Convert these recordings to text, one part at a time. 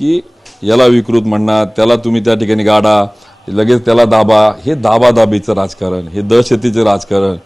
की याला विकृत म्हणणार त्याला तुम्ही त्या ठिकाणी गाडा लगेच त्याला दाबा हे दाबादाबीचं राजकारण हे दहशतीचं राजकारण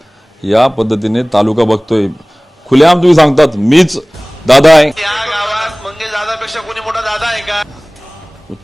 या पद्धतीने तालुका बघतोय. खुलेआम तुम्ही सांगतात मीच दादा आहे. या गावात मंगेश दादापेक्षा कोणी मोठा दादा आहे का?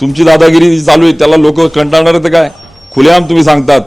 तुमची दादागिरी चालू आहे त्याला लोक कंटाळणार आहेत काय? खुलेआम तुम्ही सांगतात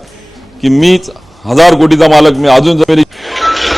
की मीच हजार कोटीचा मालक मी अजून जमिनी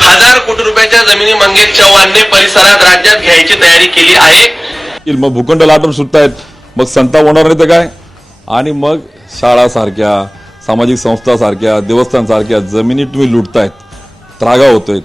हजार कोटी रुपयाच्या जमिनी मंगेश चव्हाणने परिसरात राज्यात घ्यायची तयारी केली आहे. मग भूखंड लाटून सुटतायत. मग संताप होणार नाही तर काय? आणि मग शाळा सारख्या सामाजिक संस्था सारख्या देवस्थान सारख्या जमिनी तुम्ही लुटतायत. त्रागा होतोय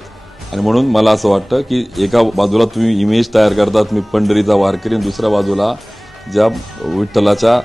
आणि म्हणून मला असं वाटतं की एका बाजूला तुम्ही इमेज तयार करतात मी पंढरीचा वारकरी दुसऱ्या बाजूला ज्या विठ्ठलाच्या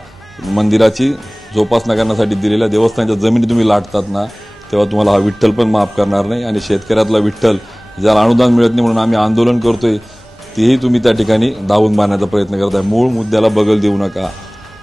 मंदिराची जोपासना करण्यासाठी दिलेल्या देवस्थानच्या जमिनी तुम्ही लाटतात ना तेव्हा तुम्हाला हा विठ्ठल पण माफ करणार नाही. आणि शेतकऱ्यातला विठ्ठल ज्याला अनुदान मिळत नाही म्हणून आम्ही आंदोलन करतोय तेही तुम्ही त्या ठिकाणी धावून मारण्याचा प्रयत्न करताय. मूळ मुद्द्याला बगल देऊ नका.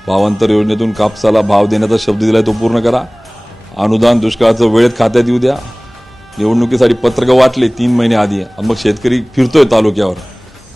भावांतर योजनेतून कापसाला भाव देण्याचा शब्द दिलाय तो पूर्ण करा. अनुदान दुष्काळाचं वेळेत खात्यात येऊ द्या. निवडणुकीसाठी पत्रकं वाटले तीन महिने आधी. मग शेतकरी फिरतोय तालुक्यावर.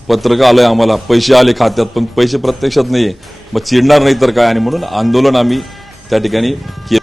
पत्रकं आलंय आम्हाला. पैसे आले खात्यात पण पैसे प्रत्यक्षात नाहीये. मग चिडणार नाही तर काय? आणि म्हणून आंदोलन आम्ही त्या ठिकाणी केलं.